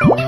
Oh.